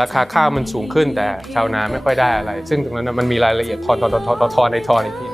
ราคาข้าวมันสูงขึ้นแต่ชาวนาไม่ค่อยได้อะไร ซึ่งตรงนั้นนะมันมีรายละเอียดทอนทอนทอนทอนทอนทอนในทอนอีกที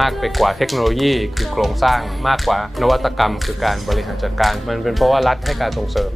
มากไปกว่าเทคโนโลยีคือโครงสร้างมากกว่านวัตกรรมคือการบริหารจัดการ มันเป็นเพราะว่ารัฐให้การส่งเสริม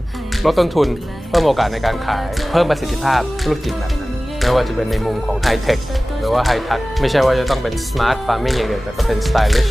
ลดต้นทุนเพิ่มโอกาสในการขาย เพิ่มประสิทธิภาพธุรกิจแบบนั้นไม่ว่าจะเป็นในมุมของไฮเทคหรือว่าไฮทัชไม่ใช่ว่าจะต้องเป็นสมาร์ทฟาร์มิ g อย่างเดียวแต่ก็เป็นสไตลิช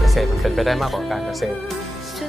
เกษตรมันเป็นไปได้มากกว่าการเกษตร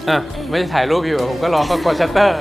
อะไม่ได้ถ่ายรูปอยู่ผมก็รอเขากดชัตเตอร์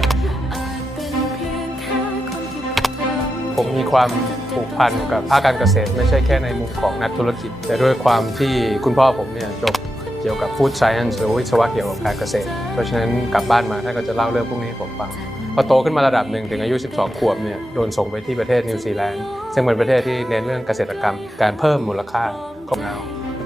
ผมมีความผูกพันกับภาคการเกษตร ไม่ใช่แค่ในมุมของนักธุรกิจ แต่ด้วยความที่คุณพ่อผมเนี่ยจบเกี่ยวกับฟู้ดไซเอนซ์หรือวิศวะเกี่ยวกับการเกษตร เพราะฉะนั้นกลับบ้านมาท่านก็จะเล่าเรื่องพวกนี้ให้ผมฟัง พอโตขึ้นมาระดับหนึ่งถึงอายุ 12 ขวบเนี่ยโดนส่งไปที่ประเทศนิวซีแลนด์ซึ่งเป็นประเทศที่เน้นเรื่องเกษตรกรรม การเพิ่มมูลค่าของเรา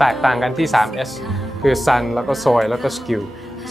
แตกต่างกันที่ 3S คือ sun แล้วก็ soil แล้วก็ skill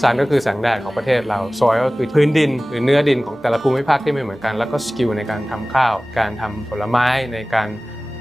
ซันก็คือแสงแดดของประเทศเราซอยก็คือพื้นดิน หรือเนื้อดินของแต่ละภูมิภาคที่ไม่เหมือนกัน แล้วก็สกิลในการทำข้าว การทำผลไม้ในการ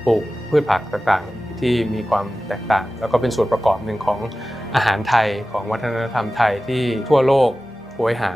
ปลูกพืชผักต่างๆ ที่มีความแตกต่าง แล้วก็เป็นส่วนประกอบหนึ่งของอาหารไทยของวัฒนธรรมไทยที่ทั่วโลกโหยหา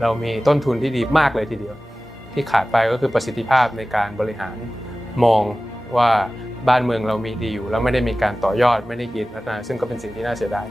เรามีต้นทุนที่ดีมากเลยทีเดียว ที่ขาดไปก็คือประสิทธิภาพในการบริหารมองว่าบ้านเมืองเรามีดีอยู่ แล้วไม่ได้มีการต่อยอดไม่ได้กินพัฒนาซึ่งก็เป็นสิ่งที่น่าเสียดาย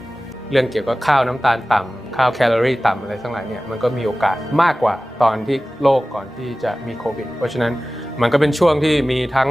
เรื่องเกี่ยวกับข้าวน้ำตาลต่ำข้าวแคลอรี่ต่ำอะไรทั้งหลายเนี่ยมันก็มีโอกาสมากกว่าตอนที่โลกก่อนที่จะมีโควิด เพราะฉะนั้นมันก็เป็นช่วงที่มีทั้ง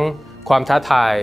ความท้าทาย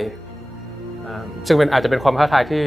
ซึ่งเป็นอาจจะเป็นความท้าทายที่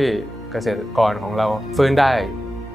เกษตรกรของเราฟื้นได้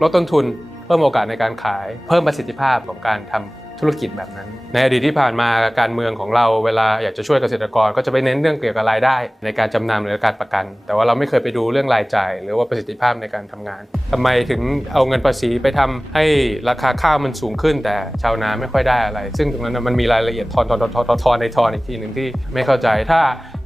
ลดต้นทุนเพิ่มโอกาสในการขาย เพิ่มประสิทธิภาพของการทำ ธุรกิจแบบนั้น ในอดีตที่ผ่านมาการเมืองของเราเวลาอยากจะช่วยเกษตรกรก็จะไปเน้นเรื่องเกี่ยวกับรายได้ ในการจำนำหรือการประกัน แต่ว่าเราไม่เคยไปดูเรื่องรายจ่าย หรือว่าประสิทธิภาพในการทำงานทำไมถึงเอาเงินภาษีไปทำให้ราคาข้าวมันสูงขึ้น แต่ชาวนาไม่ค่อยได้อะไร ซึ่งตรงนั้นมันมีรายละเอียดทอนทอนทอนทอนทอนในทอนอีกทีหนึ่งที่ไม่เข้าใจถ้า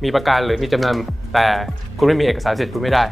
มีประกันหรือมีจำนำแต่คุณไม่มีเอกสารสิทธิ์คุณไม่ได้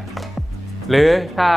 หรือถ้า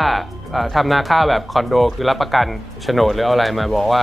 ทำนาข้าวแบบคอนโด คือรับประกันโฉนดหรืออะไรมาบอกว่า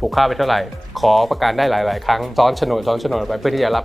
ปลูกข้าวไปเท่าไหร่ ขอประกันได้หลาย ๆ ครั้งซ้อนโฉนดซ้อนโฉนดไปเพื่อที่จะรับ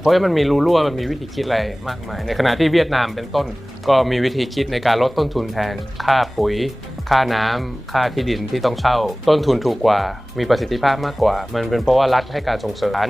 เพราะว่ามันมีรูรั่วมันมีวิธีคิดอะไรมากมาย ในขณะที่เวียดนามเป็นต้น ก็มีวิธีคิดในการลดต้นทุนแทน ค่าปุ๋ย ค่าน้ำค่าที่ดินที่ต้องเช่า ต้นทุนถูกกว่า มีประสิทธิภาพมากกว่า มันเป็นเพราะว่ารัฐให้การส่งเสริม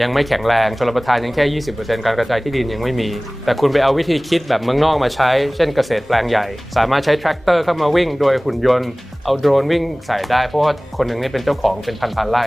ยังไม่แข็งแรงชลประทานยังแค่ 20%การกระจายที่ดินยังไม่มี แต่คุณไปเอาวิธีคิดแบบเมืองนอกมาใช้ เช่นเกษตรแปลงใหญ่ สามารถใช้แทรกเตอร์เข้ามาวิ่งโดยหุ่นยนต์ เอาโดรนวิ่งใส่ได้ เพราะว่าคนหนึ่งนี่เป็นเจ้าของเป็นพันๆไร่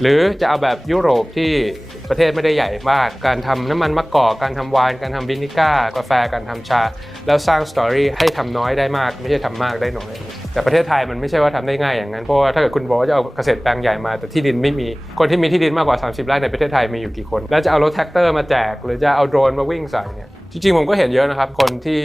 หรือจะเอาแบบยุโรปที่ ประเทศไม่ได้ใหญ่มาก การทำน้ำมันมะกอก การทำไวน์ การทำวินิก้า กาแฟ การทำชา แล้วสร้างสตอรี่ให้ทำน้อยได้มาก ไม่ใช่ทำมากได้น้อย แต่ประเทศไทยมันไม่ใช่ว่าทำได้ง่ายอย่างนั้น เพราะว่าถ้าเกิดคุณบอกว่าจะเอาเกษตรแปลงใหญ่มา แต่ที่ดินไม่มี คนที่มีที่ดินมากกว่า 30 ไร่ในประเทศไทยมีอยู่กี่คน แล้วจะเอารถแท็กเตอร์มาแจก หรือจะเอาโดรนมาวิ่งใส่เนี่ย จริงๆ ผมก็เห็นเยอะนะครับ คนที่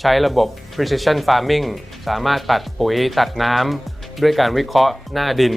ใช้ระบบ precision farming สามารถตัดปุ๋ยตัดน้ำด้วยการวิเคราะห์หน้าดิน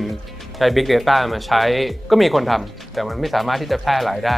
ใช้ Big Data มาใช้ก็มีคนทำแต่มันไม่สามารถที่จะแพร่หลายได้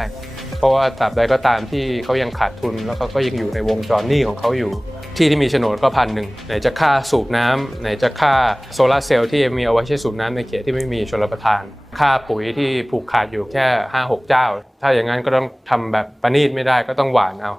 เพราะว่าตราบใดก็ตามที่เขายังขาดทุน แล้วเขาก็ยังอยู่ในวงจรหนี้ของเขาอยู่ ที่ที่มีโฉนดก็พันหนึ่งไหนจะค่าสูบน้ำไหนจะค่าโซลาร์เซลล์ที่มีเอาไว้ใช้สูบน้ำในเขตที่ไม่มีชลประทาน ค่าปุ๋ยที่ผูกขาดอยู่แค่ 5-6 เจ้า ถ้าอย่างนั้นก็ต้องทำแบบประณีตไม่ได้ก็ต้องหวานเอา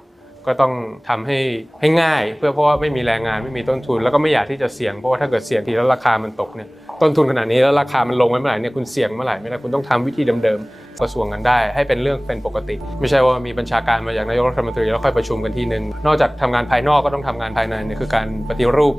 ก็ต้องทำให้ให้ง่าย เพื่อเพราะว่าไม่มีแรงงานไม่มีต้นทุน แล้วก็ไม่อยากที่จะเสี่ยงเพราะว่าถ้าเกิดเสี่ยงทีแล้วราคามันตกเนี่ยต้นทุนขนาดนี้แล้วราคามันลงไว้เมื่อไหร่เนี่ยคุณเสี่ยงเมื่อไหร่ไม่ได้คุณต้องทำวิธีเดิมๆกระทรวงกันได้ ให้เป็นเรื่องเป็นปกติ ไม่ใช่ว่ามีบัญชาการมาจากนายกรัฐมนตรีแล้วค่อยประชุมกันทีหนึ่งนอกจากทำงานภายนอกก็ต้องทำงานภายในเนี่ยคือการปฏิรูป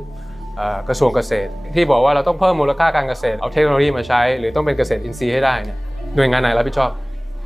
กระทรวงเกษตร ที่บอกว่าเราต้องเพิ่มมูลค่าการเกษตรเอาเทคโนโลยีมาใช้ หรือต้องเป็นเกษตรอินทรีย์ให้ได้เนี่ยหน่วยงานไหนรับผิดชอบ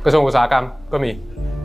กระทรวงอุตสาหกรรมก็มี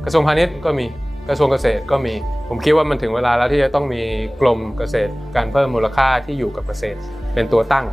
กระทรวงพาณิชย์ก็มี กระทรวงเกษตรก็มี ผมคิดว่ามันถึงเวลาแล้วที่จะต้องมีกรมเกษตร การเพิ่มมูลค่าที่อยู่กับเกษตร เป็นตัวตั้ง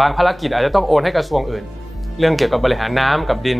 บางภารกิจอาจจะต้องโอนให้กระทรวงอื่น เรื่องเกี่ยวกับบริหารน้ำกับดิน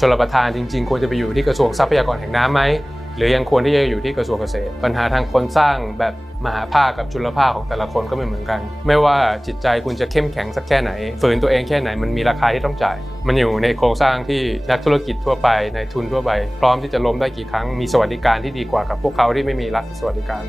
ชลประทานจริง ๆ ควรจะไปอยู่ที่กระทรวงทรัพยากรแห่งน้ำไหม หรือยังควรที่จะอยู่ที่กระทรวงเกษตร ปัญหาทางคนสร้างแบบมหาภาคกับจุลภาคของแต่ละคนก็ไม่เหมือนกัน ไม่ว่าจิตใจคุณจะเข้มแข็งสักแค่ไหน ฝืนตัวเองแค่ไหนมันมีราคาที่ต้องจ่าย มันอยู่ในโครงสร้างที่นักธุรกิจทั่วไปในทุนทั่วไป พร้อมที่จะล้มได้กี่ครั้งมีสวัสดิการที่ดีกว่ากับพวกเขาที่ไม่มีรัฐสวัสดิการ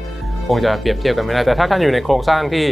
คงจะเปรียบเทียบกันไม่ได้แต่ถ้าท่านอยู่ในโครงสร้างที่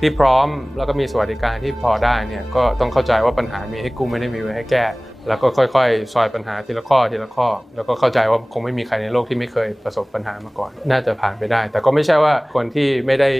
ที่พร้อมแล้วก็มีสวัสดิการที่พอได้เนี่ยก็ต้องเข้าใจว่าปัญหามีให้กู้ไม่ได้มีไว้ให้แก้ แล้วก็ค่อยๆ ซอยปัญหาทีละข้อทีละข้อ แล้วก็เข้าใจว่าคงไม่มีใครในโลกที่ไม่เคยประสบปัญหามาก่อน น่าจะผ่านไปได้ แต่ก็ไม่ใช่ว่าคนที่ไม่ได้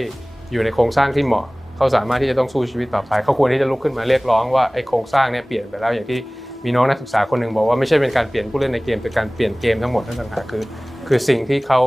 อยู่ในโครงสร้างที่เหมาะ เขาสามารถที่จะต้องสู้ชีวิตต่อไป เขาควรที่จะลุกขึ้นมาเรียกร้องว่าไอ้โครงสร้างเนี่ยเปลี่ยนไปแล้วอย่างที่มีน้องนักศึกษาคนหนึ่งบอกว่าไม่ใช่เป็นการเปลี่ยนผู้เล่นในเกมเป็นการเปลี่ยนเกมทั้งหมดนั่นต่างหากคือ คือสิ่งที่เขา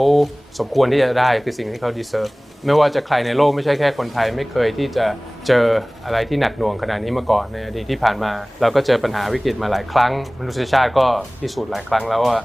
สมควรที่จะได้คือสิ่งที่เขา deserve ไม่ว่าจะใครในโลกไม่ใช่แค่คนไทย ไม่เคยที่จะเจออะไรที่หนักหน่วงขนาดนี้มาก่อนในอดีตที่ผ่านมา เราก็เจอปัญหาวิกฤตมาหลายครั้ง มนุษยชาติก็พิสูจน์หลายครั้งแล้วว่า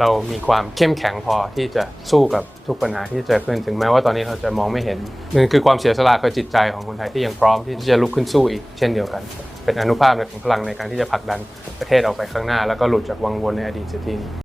เรามีความเข้มแข็งพอที่จะสู้กับทุกปัญหาที่เจอขึ้นถึงแม้ว่าตอนนี้เราจะมองไม่เห็นมันคือความเสียสละกับจิตใจของคนไทยที่ยังพร้อมที่จะลุกขึ้นสู้อีกเช่นเดียวกัน เป็นอนุภาพในของพลังในการที่จะผลักดันประเทศออกไปข้างหน้า แล้วก็หลุดจากวังวนในอดีตเสียที